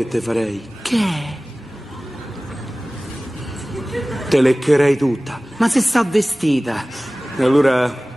che te farei? Che? Te leccherei tutta. Ma se sto vestita? E allora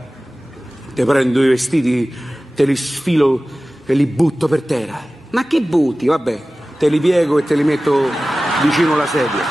te prendo i vestiti, te li sfilo e li butto per terra. Ma che butti? Vabbè, te li piego e te li metto vicino alla sedia.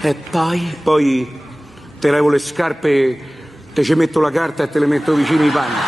E poi? Poi te levo le scarpe, te ci metto la carta e te le metto vicino i panni.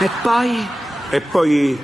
E poi? E poi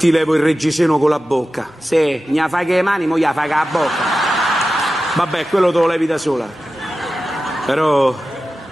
ti levo il reggiseno con la bocca. Sì, mi fai che le mani, mo gli fai che la bocca. Vabbè, quello te lo levi da sola. Però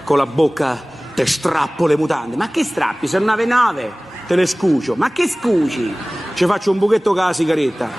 con la bocca te strappo le mutande. Ma che strappi? Sono 9 9. Te le scucio. Ma che scuci? Ci faccio un buchetto con la sigaretta.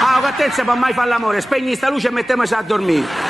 Ah, con te non si può mai fare l'amore. Spegni sta luce e mettiamoci a dormire.